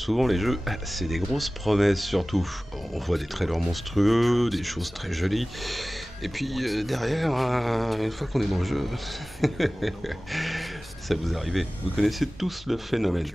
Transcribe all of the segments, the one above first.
souvent les jeux, c'est des grosses promesses surtout. On voit des trailers monstrueux, des choses très jolies. Et puis euh, derrière, euh, une fois qu'on est dans le jeu, ça vous arrive. Vous connaissez tous le phénomène.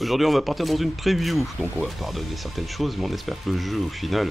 Aujourd'hui, on va partir dans une preview, donc on va pardonner certaines choses, mais on espère que le jeu, au final,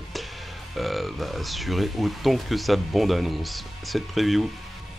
euh, va assurer autant que sa bande-annonce. Cette preview,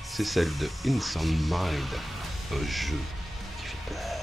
c'est celle de Inside Mind, un jeu qui fait peur.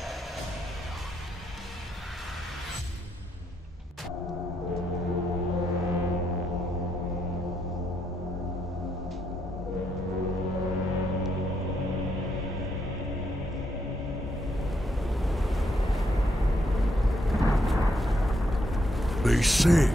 They say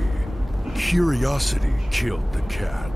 curiosity killed the cat.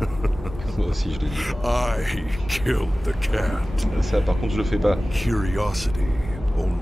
Moi aussi, je l'ai dit. I killed the cat. Ça, par contre, je le fais pas. Curiosity only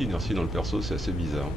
inertie dans le perso, c'est assez bizarre.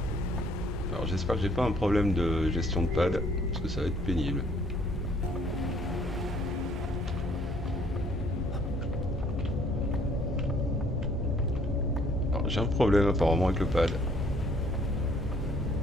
Alors j'espère que j'ai pas un problème de gestion de pad, parce que ça va être pénible. J'ai un problème apparemment avec le pad.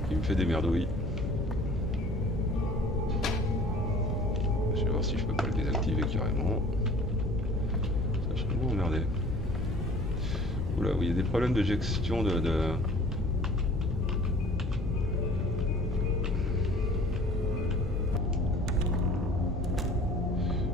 Il me fait des merdouilles. Je vais voir si je peux pas le désactiver carrément. Ça je vraiment emmerdé. Il y a des problèmes de gestion de...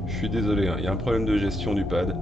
Je suis désolé, hein, il y a un problème de gestion du pad.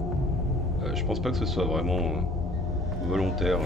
Euh, je pense pas que ce soit vraiment euh, volontaire.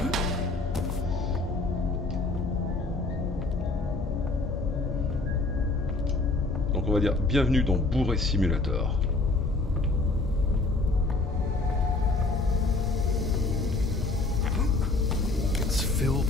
Donc on va dire bienvenue dans Bourré Simulator.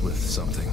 With something.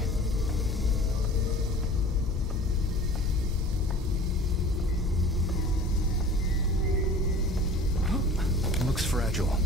Looks fragile.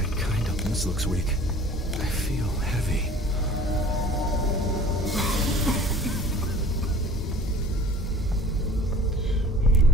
I kind of. This looks weak. I feel heavy.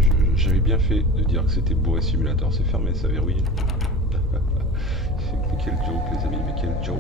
Je- je- J'avais bien fait de dire que c'était Bourré Simulator, c'est fermé, ça verrouille. mais quel joke les amis, mais quel joke.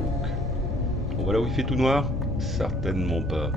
Bon voilà où il fait tout noir Certainement pas.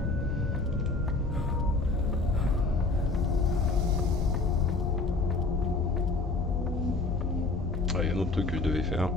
Ah, il y a un autre truc que je devais faire.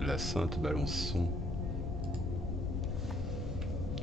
La sainte balance son.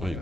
On y va.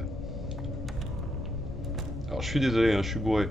Alors je suis désolé, hein, je suis bourré.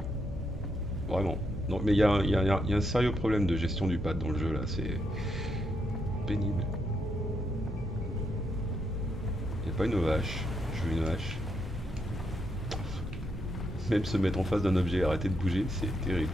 Vraiment. Non, mais il y, a un- sérieux problème de gestion du pad dans le jeu là, c'est pénible. Il a pas une vache. Je veux une vache. Même se mettre en face d'un objet et arrêter de bouger, c'est terrible.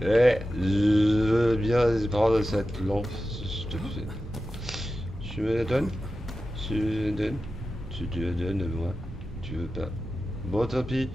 Eh, je veux bien prendre cette lampe, s'il te plaît. Tu me la donnes Tu me la donnes Tu te la donnes à moi Tu veux pas Bon, tant pis.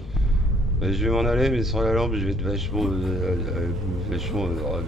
Bah, je vais m'en aller, mais sans la lampe, je vais être vachement. euh, euh, vachement. euh, euh,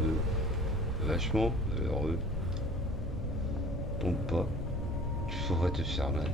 vachement. heureux. Tombe pas. Tu pourrais te faire mal.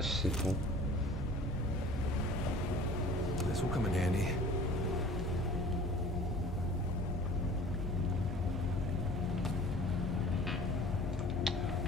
C'est bon. This will come in handy.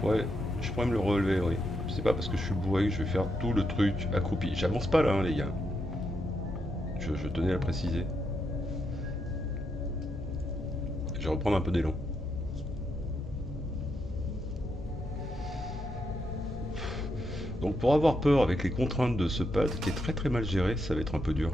Ouais, je pourrais me le relever, oui. C'est pas parce que je suis bourré que je vais faire tout le truc accroupi. J'avance pas là, hein, les gars. Je, tenais à le préciser. Je vais reprendre un peu d'élan. Donc pour avoir peur avec les contraintes de ce pad qui est très très mal géré, ça va être un peu dur.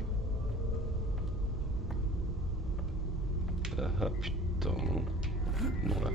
Ah, putain. Non là.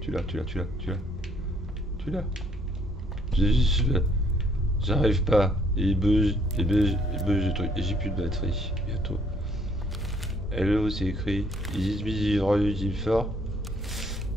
Tu l'as, tu l'as, tu l'as, tu l'as. Tu l'as. J'arrive pas. Il bouge, il bouge, il. Et j'ai plus de batterie. Bientôt. Hello, c'est écrit? Is busy ready fort.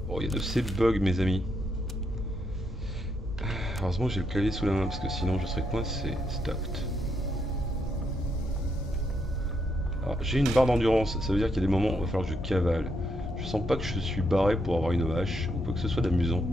Bon, il y a de ces bugs, mes amis. Heureusement, j'ai le clavier sous la main parce que sinon je serais coincé. Stacked. Alors, j'ai une barre d'endurance. Ça veut dire qu'il y a des moments où il va falloir que je cavale. Je sens pas que je suis barré pour avoir une hache ou quoi que ce soit d'amusant.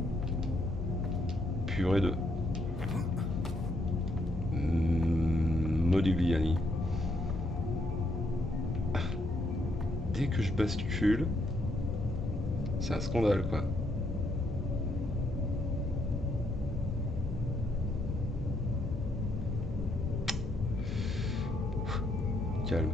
Purée de. Modigliani. Dès que je bascule, c'est un scandale quoi. Calme.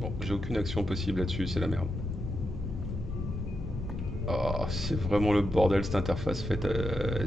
Bon, j'ai aucune action possible là-dessus, c'est la merde. Oh, c'est vraiment le bordel cette interface faite. euh,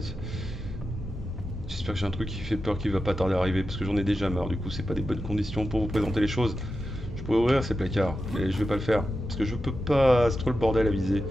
J'espère que j'ai un truc qui fait peur qui va pas tarder à arriver parce que j'en ai déjà marre. Du coup, c'est pas des bonnes conditions pour vous présenter les choses. Je pourrais ouvrir ces placards, mais je vais pas le faire parce que je peux pas. C'est trop le bordel à viser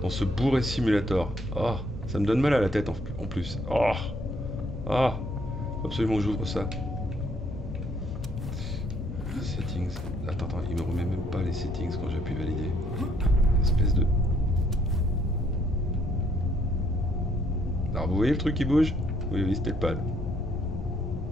dans ce bourré simulator. Oh, ça me donne mal à la tête en, plus. Oh, faut absolument que j'ouvre ça. Settings. Attends, attends, il me remet même pas les settings quand j'appuie valider. Espèce de. Vous voyez le truc qui bouge Oui, oui, c'était le pad.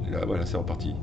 Et là, voilà, c'est reparti.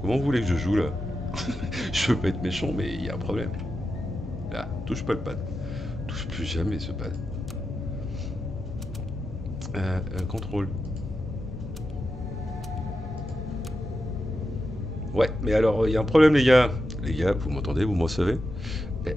Comment vous voulez que je joue là Je veux pas être méchant, mais il y a un problème. Là, touche pas le pad. Touche plus jamais ce pad. Euh, euh, contrôle. Ouais, mais alors, il y a un problème, les gars. Les gars, vous m'entendez, vous me recevez Euh,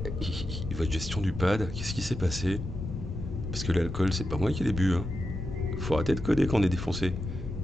Votre gestion du pad, qu'est-ce qui s'est passé? Parce que l'alcool, c'est pas moi qui l'ai bu, hein. Faut arrêter de coder quand on est défoncé.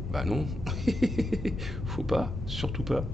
Bah non. Faut pas, surtout pas.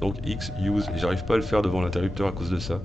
Donc X, use, j'arrive pas à le faire devant l'interrupteur à cause de ça.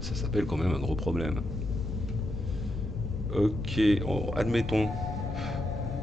Ça s'appelle quand même un gros problème. Ok, admettons.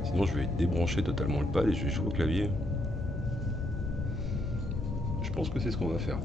Sinon je vais débrancher totalement le pad et je vais jouer au clavier. Je pense que c'est ce qu'on va faire.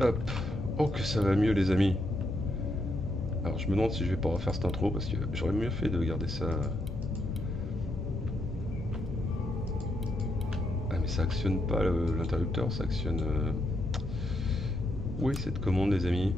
Hop. Oh que ça va mieux les amis. Alors je me demande si je vais pas refaire cette intro parce que j'aurais mieux fait de garder ça. Ah mais ça actionne pas l'interrupteur, ça actionne... euh, Où est cette commande les amis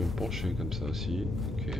peux me pencher comme ça aussi. Ok.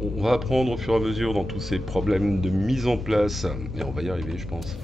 On va apprendre au fur et à mesure dans tous ces problèmes de mise en place. Et on va y arriver, je pense.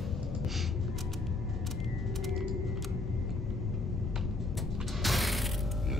Euh,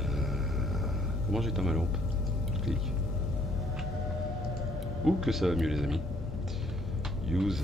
Comment j'éteins ma lampe? Clic. Ouh, que ça va mieux, les amis. Use.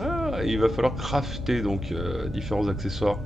Ah, il va falloir crafter donc euh, différents accessoires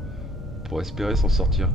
pour espérer s'en sortir.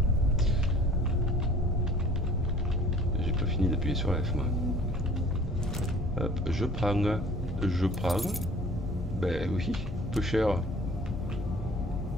J'ai pas fini d'appuyer sur F moi. Hop, je prends, je prends. Ben oui, peu cher.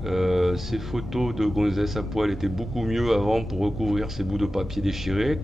Euh, ces photos de gonzesse à poil étaient beaucoup mieux avant pour recouvrir ces bouts de papier déchirés.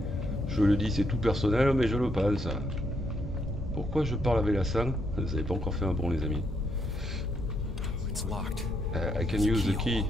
Je le dis, c'est tout personnel, mais je le pense. Pourquoi je parle avec la sang Vous n'avez pas encore fait un bon, les amis. It's locked. Uh, I can use the key.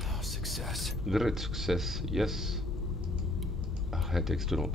Oh, success. Great success, yes. Arrête, excellent.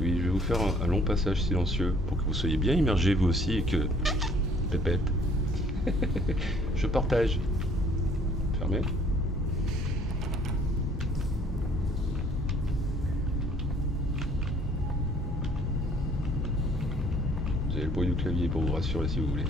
Oui, je vais vous faire un, un long passage silencieux pour que vous soyez bien immergés vous aussi et que... Répète. Je partage. Fermé. J'ai le bruit du clavier pour vous rassurer si vous voulez.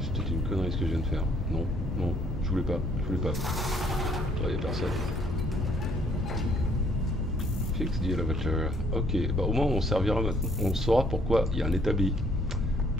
C'était une connerie ce que je viens de faire. Non, non, je voulais pas, je voulais pas. Il y a personne. Fix the elevator. Ok, bah au moins on servira maintenant. On saura pourquoi il y a un établi.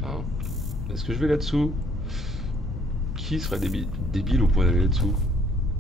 Hein. Est-ce que je vais là-dessous? Qui serait débile, débile au point d'aller là-dessous?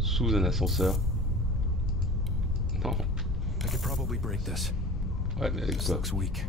Sous un ascenseur? Non. I could probably break this. Ouais, mais avec This quoi? looks weak.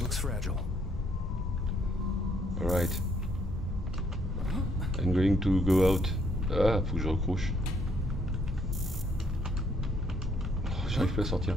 Looks fragile. Alright. I'm going to go out. Ah, faut que je recrouche. Oh, J'arrive plus à sortir.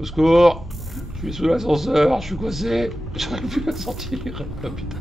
Au secours Je suis sous l'ascenseur, je suis coincé J'arrive plus à sortir Ah putain.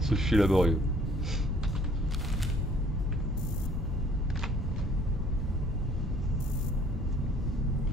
Ce fut laborieux.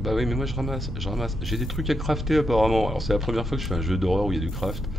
Bah oui, mais moi je ramasse, je ramasse. J'ai des trucs à crafter apparemment. Alors c'est la première fois que je fais un jeu d'horreur où il y a du craft.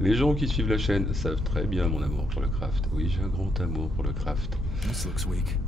Les gens qui suivent la chaîne savent très bien mon amour pour le craft. Oui, j'ai un grand amour pour le craft. This looks weak.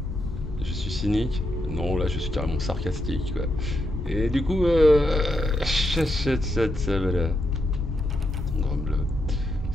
Je suis cynique Non, là je suis carrément sarcastique quoi. Et du coup, euh... Qu'est-ce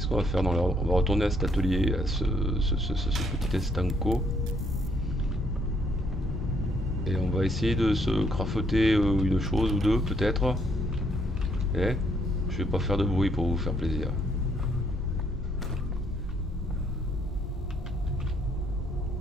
qu'on va faire dans l'ordre? On va retourner à cet atelier, à ce, ce, petit estanco. Et on va essayer de se crafoter euh, une chose ou deux peut-être. Eh Je vais pas faire de bruit pour vous faire plaisir.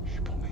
Je suis paumé.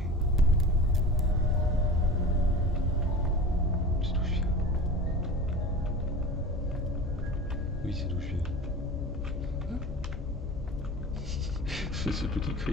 C'est d'où je viens. Oui, c'est d'où je viens. Hein C'est ce petit cri.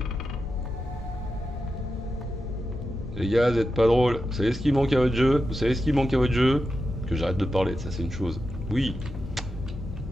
Les gars, vous pas drôles. Vous savez ce qui manque à votre jeu? Vous savez ce qui manque à votre jeu? Que j'arrête de parler, ça c'est une chose. Oui.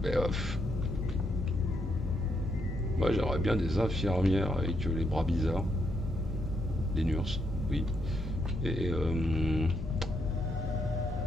Mais euh, pff. Moi j'aimerais bien des infirmières avec euh, les bras bizarres. Des nurses, oui. Et, euh,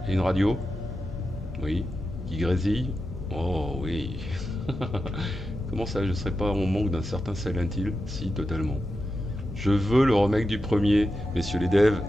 et une radio. Oui. Qui grésille. Oh oui. Comment ça, je serais pas en manque d'un certain Silent Hill? Si, totalement. Je veux le remake du premier, messieurs les devs.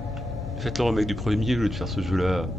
Faites le remake du premier au lieu de faire ce jeu-là.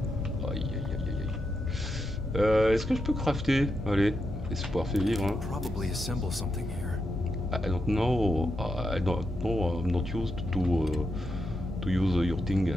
Aïe, aïe, aïe, aïe, aïe. Euh, Est-ce que je peux crafter? Allez, espoir fait vivre. Hein. Here. I don't know. I don't know. I'm not used to uh, to use your thing.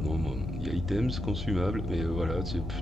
bonhomme. Il y a items consommables, mais voilà,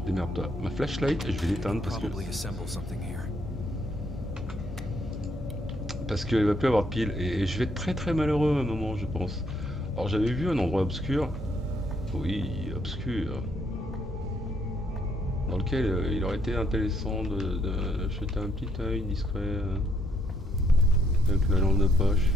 démerde-toi. Ma flashlight, je vais l'éteindre parce que parce qu'il va plus avoir pile et, je vais être très très malheureux à un moment, je pense. Alors j'avais vu un endroit obscur. Oui, obscur. Dans lequel euh, il aurait été intéressant de, jeter un petit œil discret euh, avec la lampe de poche.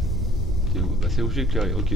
C'est où? Bah où j'ai éclairé, ok.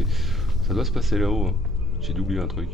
Ça doit se passer là-haut. hein. J'ai oublié un truc.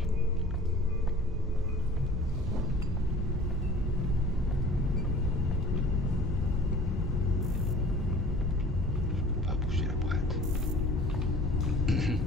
pas bouger la boîte.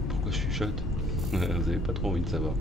Pourquoi je chuchote Vous avez pas trop envie de savoir.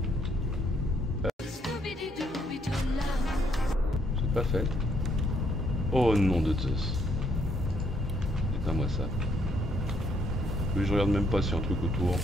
J'ai pas fait. Oh nom de Zeus. Éteins-moi ça. Oui, je regarde même pas sur un truc autour.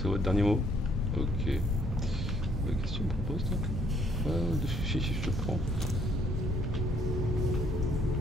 C'est votre dernier mot Ok. Qu'est-ce que tu me proposes, toi Ouais, je te prends.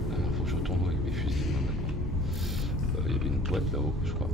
Alors, faut que je retourne avec mes fusils, maintenant. Euh, Il y avait une boîte là-haut, je crois.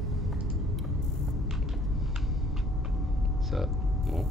Ça, non.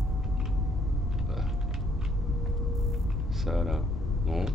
Ça, là, non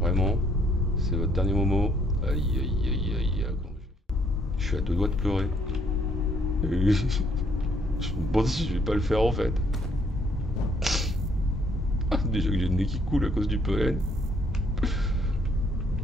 Vraiment C'est votre dernier moment Aïe aïe aïe aïe aïe. je- Je suis à deux doigts de pleurer. Je me demande si je vais pas le faire en fait. Déjà que j'ai le nez qui coule à cause du pollen.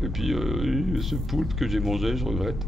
Et puis euh, ce poulpe que j'ai mangé, je regrette.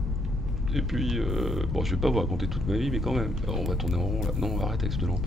Et puis, euh, bon, je vais pas vous raconter toute ma vie, mais quand même, on va tourner en rond là. Non, arrêter avec cette lampe.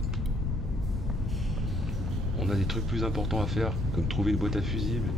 On a des trucs plus importants à faire, comme trouver une boîte à fusibles.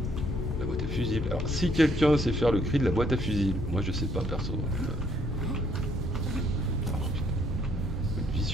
La boîte à fusibles. Alors, si quelqu'un sait faire le cri de la boîte à fusibles, moi je sais pas perso. Oh, putain.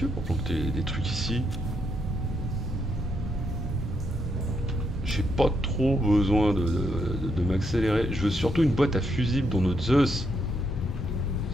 Pour planter des trucs ici. J'ai pas trop besoin de, de- m'accélérer. Je veux surtout une boîte à fusibles dans notre Zeus.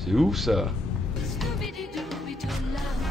C'est ouf ça.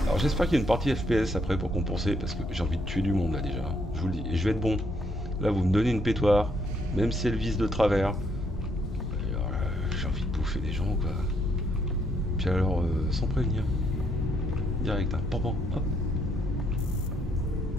Alors j'espère qu'il y a une partie FPS après pour compenser parce que j'ai envie de tuer du monde là déjà. Je vous le dis. Et je vais être bon. Là vous me donnez une pétoire, même si elle vise de travers. Là, J'ai envie de bouffer des gens quoi. Puis alors euh, sans prévenir. Direct, hein. Pan, pan, hop.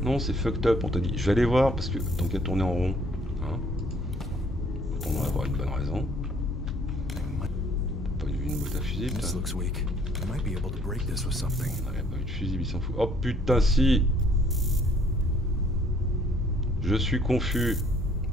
Non, c'est fucked up, on t'a dit. Je vais aller voir parce que tant qu'à tourner en rond, hein. Autant en avoir une bonne raison. T'as pas eu une boîte à fusible, This toi looks weak. I might be able to break this with something. Ah, y a pas eu de fusible, il s'en fout. Oh putain, si Je suis confus.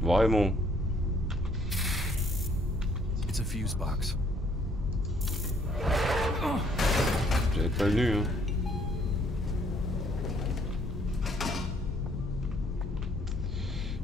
Vraiment. J'avais prévenu, hein.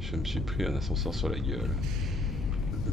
Je me suis pris un ascenseur sur la gueule.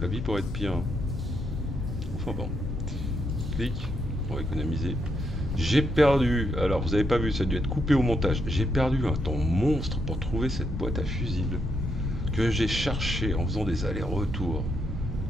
La vie pourrait être pire. Enfin bon. Clic. Va économiser. J'ai perdu. Alors, vous avez pas vu, ça a dû être coupé au montage. J'ai perdu un temps monstre pour trouver cette boîte à fusibles. Que j'ai cherché en faisant des allers-retours.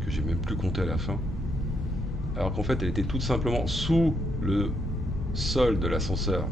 Que j'ai même plus compté à la fin. Alors qu'en fait, elle était tout simplement sous le sol de l'ascenseur.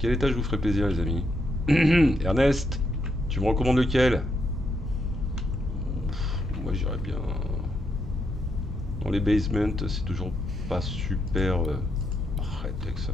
Quel étage vous ferait plaisir, les amis Ernest, tu me recommandes lequel Moi, j'irais bien. Dans les basements, c'est toujours pas super. euh, Arrête ça.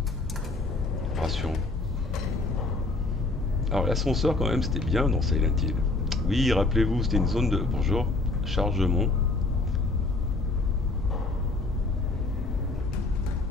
Rassurant. Alors, l'ascenseur, quand même, c'était bien dans Silent Hill. Oui, rappelez-vous, c'était une zone de. Bonjour. Chargement.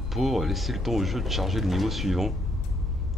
Pour laisser le temps au jeu de charger le niveau suivant.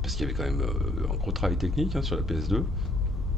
Parce qu'il y avait quand même euh, un gros travail technique hein, sur la PS2.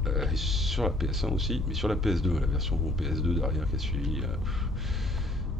euh, sur la PS1 aussi. Mais sur la PS2, la version bon, PS2 derrière qui a suivi. euh,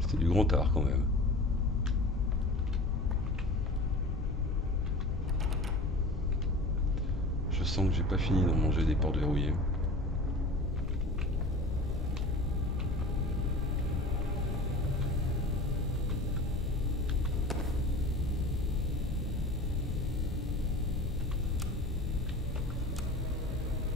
c'était du grand art quand même. Je sens que j'ai pas fini d'en manger des portes verrouillées.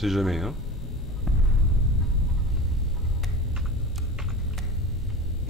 Sait jamais, hein.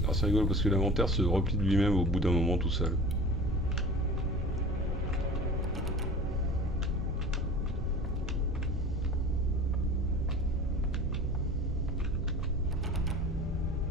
Alors c'est rigolo parce que l'inventaire se replie de lui-même au bout d'un moment tout seul.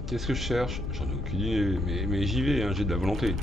Qu'est-ce que je cherche? J'en ai aucune idée, mais, mais j'y vais, hein, j'ai de la volonté.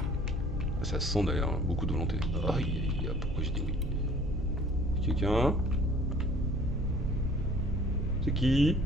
Ça se sent d'ailleurs, hein, beaucoup de volonté. Aïe, aïe, aïe, pourquoi j'ai dit oui? Quelqu'un? Qui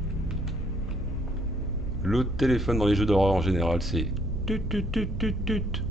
Le téléphone dans les jeux d'horreur en général, c'est... Tut, tut, tut, tut, tut.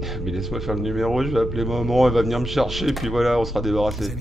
Mais laisse-moi faire le numéro, je vais appeler maman, elle va venir me chercher, puis voilà, on sera débarrassé. Et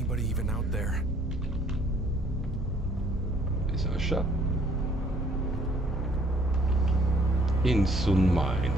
c'est un chat. In sound mind.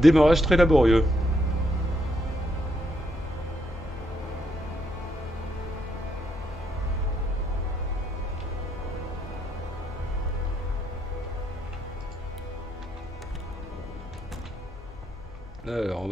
Démarrage très laborieux.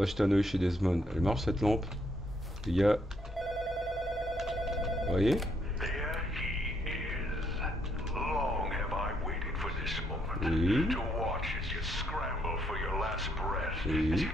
Va un chez Desmond. Elle marche cette lampe Les gars. Vous voyez? Oui. Oui.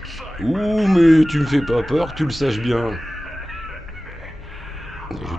Excitement. Ouh, mais tu me fais pas peur, tu le saches bien.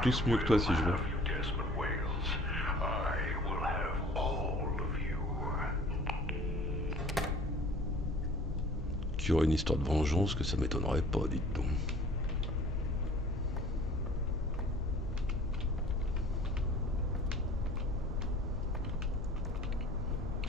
Tousse mieux que toi si je veux. Qu'il y aurait une histoire de vengeance, que ça m'étonnerait pas, dites donc.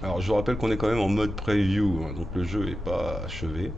Alors je vous rappelle qu'on est quand même en mode preview, hein, donc le jeu est pas achevé.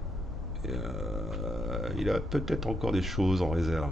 Et, euh, il a peut-être encore des choses en réserve.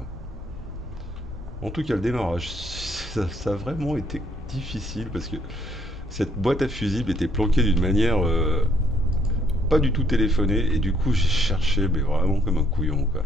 En tout cas, le démarrage, ça, a vraiment été difficile parce que cette boîte à fusibles était planquée d'une manière euh, pas du tout téléphonée et du coup j'ai cherché mais vraiment comme un couillon quoi.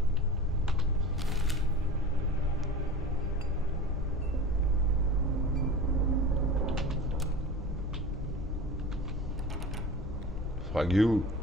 Frag you.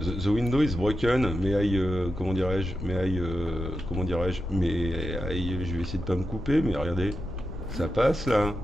The, window is broken, mais I, euh, comment dirais-je, mais I, euh, comment dirais-je, mais I- je vais essayer de pas me couper, mais regardez, ça passe là.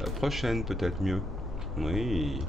La prochaine peut-être mieux. Oui.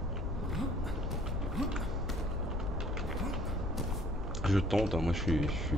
Je tente, hein, moi je suis, je suis.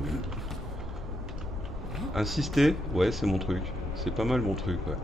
Insister, ouais c'est mon truc. C'est pas mal mon truc, ouais.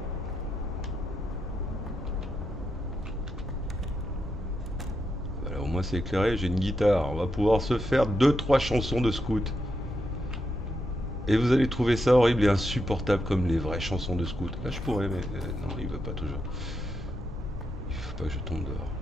Moins c'est éclairé, j'ai une guitare. On va pouvoir se faire deux trois chansons de scout. Et vous allez trouver ça horrible et insupportable comme les vraies chansons de scout. Là je pourrais, mais euh, non, il veut pas toujours. Il faut pas que je tombe dehors.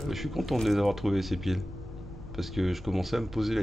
Euh, je suis content de les avoir trouvés ces piles. Parce que je commençais à me poser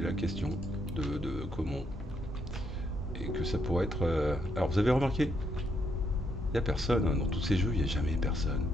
la, question de, de comment. Et que ça pourrait être... euh, Alors vous avez remarqué? Il n'y a personne. hein. Dans tous ces jeux, il n'y a jamais personne.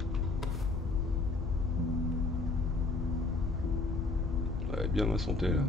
Bien ma santé là.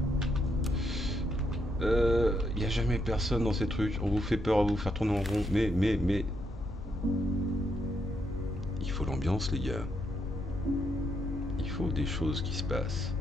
Euh, Il n'y a jamais personne dans ces trucs. On vous fait peur à vous faire tourner en rond. Mais, mais, mais... Il faut l'ambiance les gars. Il faut des choses qui se passent.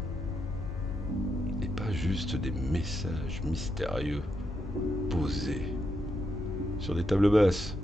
Et pas juste des messages mystérieux posés sur des tables basses.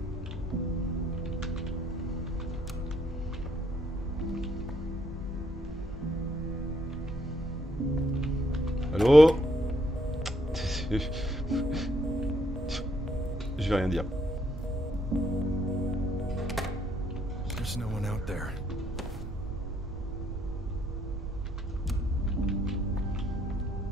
Allô Je vais rien dire. There's no one out there.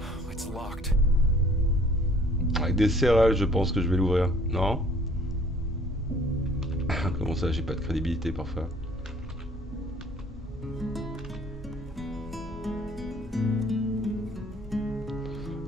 Oh, It's locked. Avec des céréales, je pense que je vais l'ouvrir. Non? Ça, j'ai pas de crédibilité parfois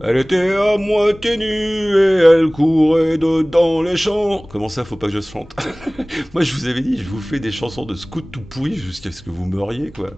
Elle était à moitié nue et elle courait dedans les champs. Comment ça, faut pas que je chante Moi, je vous avais dit, je vous fais des chansons de scout tout pourri jusqu'à ce que vous meuriez, quoi.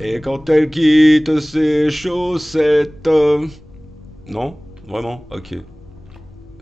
Et quand elle quitte ses chaussettes. euh, Non Vraiment Ok.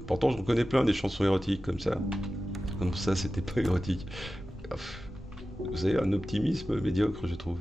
Pourtant, j'en connais plein des chansons érotiques comme ça. Comme ça, c'était pas érotique. Vous avez un optimisme médiocre, je trouve.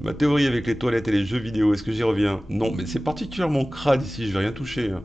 Ma théorie avec les toilettes et les jeux vidéo, est-ce que j'y reviens? Non, mais c'est particulièrement crade ici, je vais rien toucher. hein.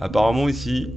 Apparemment, ici,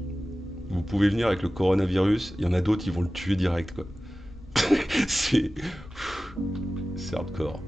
vous pouvez venir avec le coronavirus, il y en a d'autres, ils vont le tuer direct, quoi. c'est. C'est hardcore.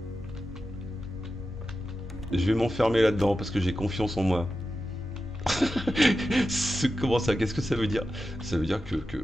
Je vais m'enfermer là-dedans parce que j'ai confiance en moi. Comment ça Qu'est-ce que ça veut dire? Ça veut dire que. que...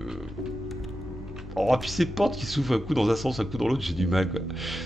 Oh, puis ces portes qui s'ouvrent un coup dans un sens, un coup dans l'autre, j'ai du mal quoi.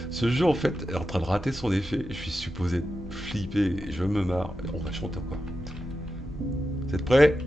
Ce jeu en fait est en train de rater son effet. Je suis supposé flipper, je me marre. On va chanter encore. Vous êtes prêts?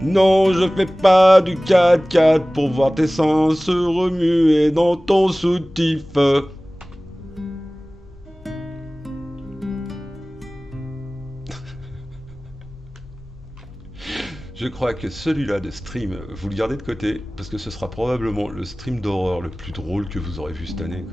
Non, je fais pas du 4-4 pour voir tes seins se remuer dans ton soutif. Je crois que celui-là de stream, vous le gardez de côté, parce que ce sera probablement le stream d'horreur le plus drôle que vous aurez vu cette année.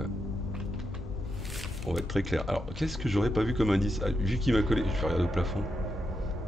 On va être très clair. Alors, qu'est-ce que j'aurais pas vu comme indice? Ah, Vu qu'il m'a collé, je vais regarder au plafond.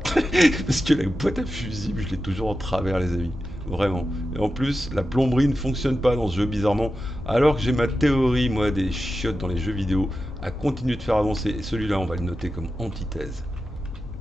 Parce que la boîte à fusibles, je l'ai toujours en travers, les amis. Vraiment. Et en plus, la plomberie ne fonctionne pas dans ce jeu, bizarrement. Alors que j'ai ma théorie, moi, des chiottes dans les jeux vidéo, à continuer de faire avancer. Et celui-là, on va le noter comme antithèse.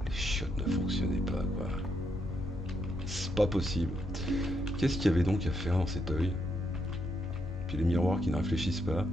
Les chiottes ne fonctionnaient pas, quoi. C'est pas possible. Qu'est-ce qu'il y avait donc à faire dans cet œil? Puis les miroirs qui ne réfléchissent pas.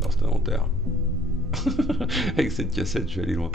Alors cet inventaire. Avec cette cassette, je vais aller loin.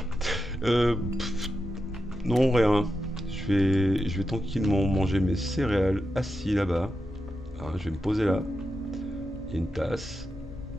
Euh, non, rien. Je vais, je vais tranquillement manger mes céréales assis là-bas. Hein, je vais me poser là. Il y a une tasse.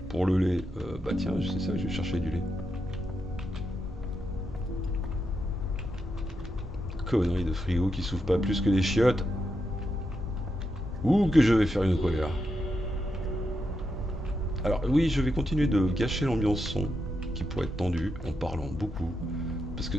Pour le lait, euh, bah tiens, c'est ça, je vais chercher du lait. Connerie de frigo qui souffre pas plus que des chiottes. Ou que je vais faire une colère. Alors oui, je vais continuer de gâcher l'ambiance son qui pourrait être tendue en parlant beaucoup. Parce que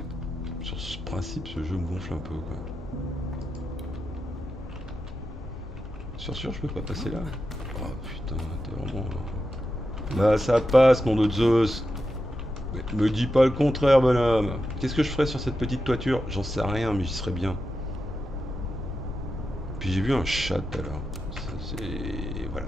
sur ce principe, ce jeu me gonfle un peu. Quoi. Sûr sûr, je peux pas passer là? Oh putain, t'es vraiment... Là, ça passe, nom de Zeus mais me dis pas le contraire, bonhomme Qu'est-ce que je ferais sur cette petite toiture? J'en sais rien, mais j'y serais bien. Puis j'ai vu un chat tout à l'heure. Ça, c'est... Voilà.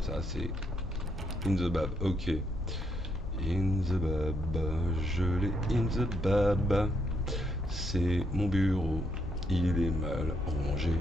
Ça, c'est... In the bab, ok. In the bab, je l'ai in the bab. C'est mon bureau, il est mal rangé.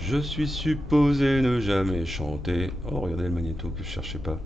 Je suis supposé ne jamais chanter. Oh, regardez le magnéto que je cherchais pas.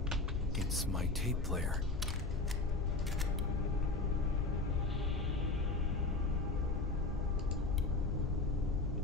It's my tape player.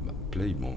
Bah, play, bon,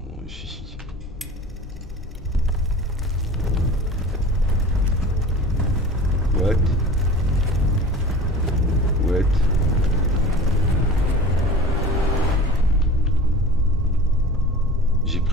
What?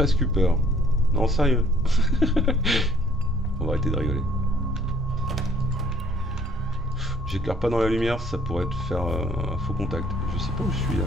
Eu peur. Non, sérieux. On va arrêter de rigoler. J'éclaire pas dans la lumière, ça pourrait te faire euh, un faux contact. Je sais pas où je suis là.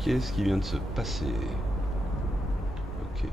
Qu'est-ce qui vient de se passer Ok.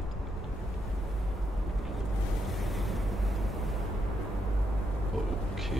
Ok.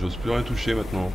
J'ose plus rien toucher maintenant.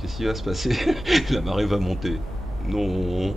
Qu'est-ce qui va se passer? La marée va monter. Non.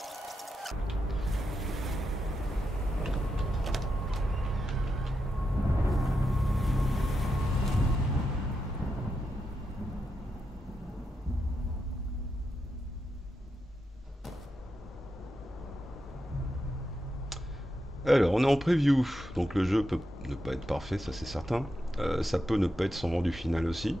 Alors, on est en preview, donc le jeu peut ne pas être parfait, ça c'est certain. Euh, ça peut ne pas être sans rendu final aussi.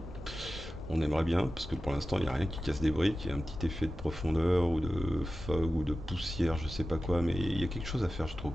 On aimerait bien, parce que pour l'instant il n'y a rien qui casse des briques, il y a un petit effet de profondeur ou de fog ou de poussière, je sais pas quoi, mais il y a quelque chose à faire je trouve.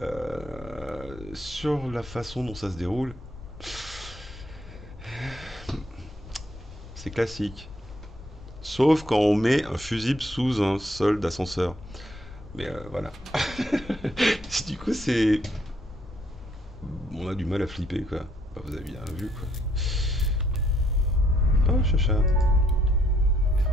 Euh, sur la façon dont ça se déroule, c'est classique. Sauf quand on met un fusible sous un sol d'ascenseur. Mais euh, voilà. du coup, c'est. On a du mal à flipper, quoi. Bah, vous avez bien vu, quoi. Oh, chacha.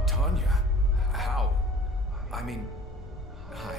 Tanya? How? I mean, hi.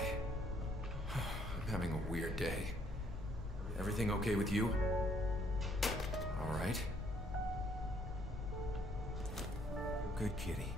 I'm having a weird day. Everything okay with you? All right. Good kitty.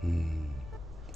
Hmm.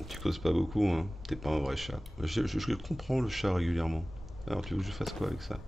Tu causes pas beaucoup, hein. T'es pas un vrai chat. Je, comprends le chat régulièrement. Alors, tu veux que je fasse quoi avec ça?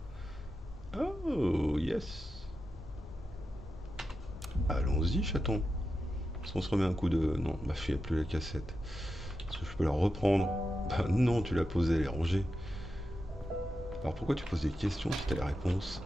Oh, yes. Allons-y, chaton. Est-ce qu'on se remet un coup de... Non, bah, il n'y a plus la cassette. Est-ce que je peux la reprendre? Bah non, tu l'as posée, elle est rangée. Alors pourquoi tu poses des questions si t'as les réponses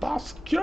Parce que...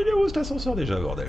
Il est où cet ascenseur déjà, bordel?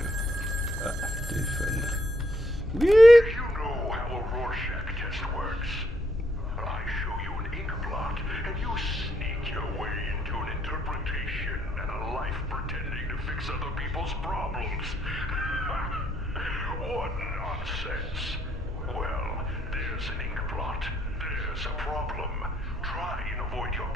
Ah, téléphone. Oui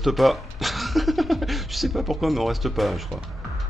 reste pas. je sais pas pourquoi, mais on reste pas, je crois.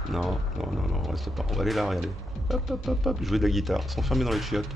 Non, non, non, non, on reste pas. On va aller là, regardez. Hop, hop, hop, hop, jouer de la guitare, s'enfermer dans les chiottes.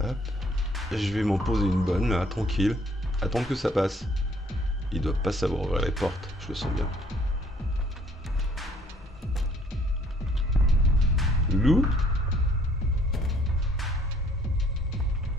Hop. Je vais m'en poser une bonne là, tranquille. Attendre que ça passe. Il doit pas savoir ouvrir les portes, je le sens bien. Loulou?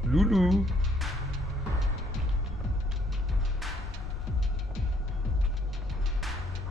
Loulou?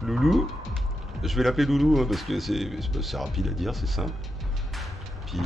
Loulou Je vais l'appeler Loulou hein, parce que c'est rapide à dire, c'est simple. Puis...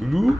Loulou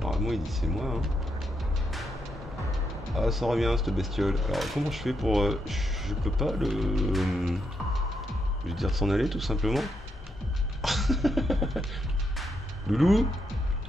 Normalement il dit c'est moi. Hein. Ah ça revient cette bestiole. Alors comment je fais pour... euh, je peux pas le... Je vais dire s'en aller tout simplement? Loulou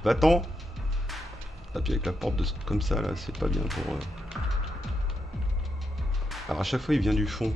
Va-t'en Ah puis avec la porte de... comme ça là, c'est pas bien pour... euh. Alors à chaque fois il vient du fond.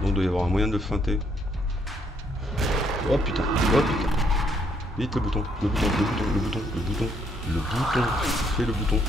Donc il doit y avoir un moyen de le feinter. Oh putain, oh putain. Vite le bouton, le bouton, le bouton, le bouton, le bouton, le bouton. Fais le bouton.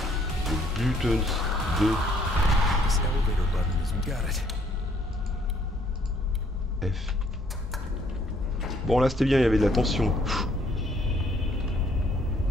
Le button de This elevator button is we got it. F. Bon là c'était bien, il y avait de la tension.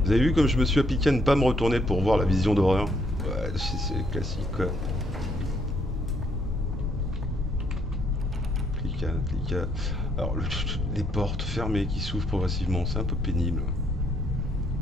Vous avez vu comme je me suis appliqué à ne pas me retourner pour voir la vision d'horreur Ouais, c'est classique quoi. Clica, clica. Alors le- les portes fermées qui s'ouvrent progressivement, c'est un peu pénible.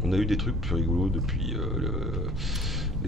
On a eu des trucs plus rigolos depuis euh, le-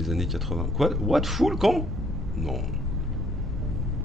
les années 80. Quoi? What Full quand? Non.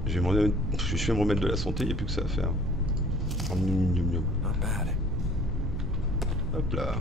Je vais, je vais me remettre de la santé, il n'y a plus que ça à faire. Hop là.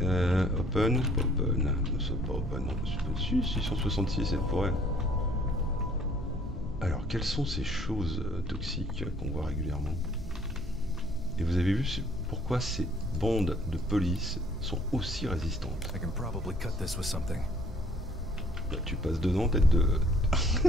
Euh, open, open. C'est pas open, non. c'est pas- Si, 666, elle pourrait. Alors, quelles sont ces choses euh, toxiques qu'on voit régulièrement? Et vous avez vu pourquoi ces bandes de police sont aussi résistantes? Bah, tu passes dedans, tête de.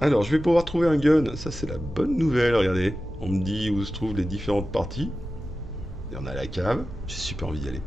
Alors, je vais pouvoir trouver un gun. Ça, c'est la bonne nouvelle, regardez. On me dit où se trouvent les différentes parties. Il y en a à la cave. J'ai super envie d'y aller.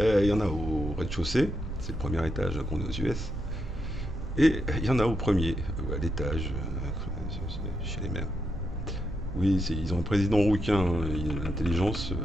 Euh, Il y en a au rez-de-chaussée, c'est le premier étage qu'on est aux US. Et il y en a au premier, euh, à l'étage, euh, chez les mêmes. Oui, ils ont un président rouquin, hein, l'intelligence euh,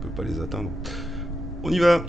peut pas les atteindre. On y va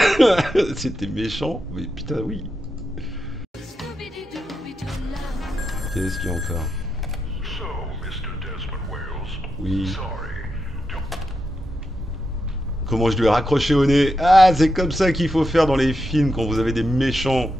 C'était méchant, mais putain oui Qu'est-ce qu'il y a encore. Oui. Comment je lui ai raccroché au nez? Ah, c'est comme ça qu'il faut faire dans les films quand vous avez des méchants.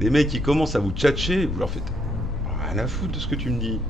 Les mecs qui commencent à vous tchatcher, vous leur faites rien à foutre de ce que tu me dis.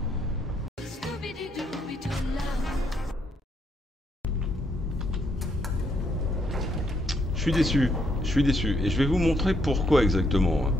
Je suis déçu, je suis déçu. Et je vais vous montrer pourquoi exactement.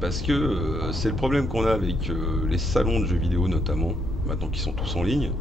Parce que euh, c'est le problème qu'on a avec euh, les salons de jeux vidéo notamment, maintenant qu'ils sont tous en ligne.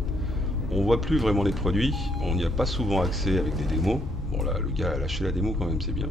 On voit plus vraiment les produits, on n'y a pas souvent accès avec des démos. Bon là, le gars a lâché la démo quand même, c'est bien.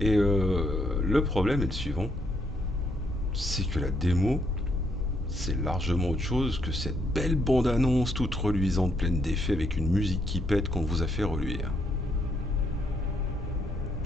Et euh, le problème est le suivant, c'est que la démo, c'est largement autre chose que cette belle bande-annonce toute reluisante, pleine d'effets, avec une musique qui pète qu'on vous a fait reluire.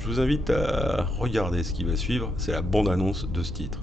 Je vous invite à regarder ce qui va suivre, c'est la bande-annonce de ce titre.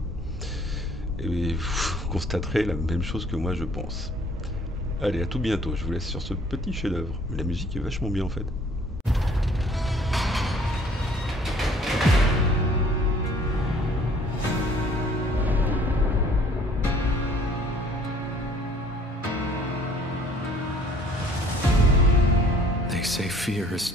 Et vous constaterez la même chose que moi je pense. Allez, à tout bientôt, je vous laisse sur ce petit chef-d'œuvre. La musique est vachement bien en fait.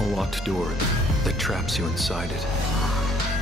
A locked door that traps you inside it.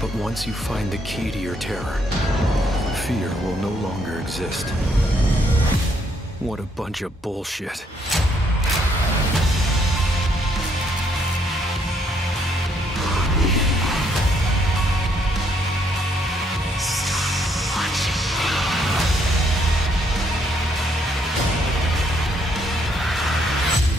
But once you find the key to your terror, fear will no longer exist. What a bunch of bullshit.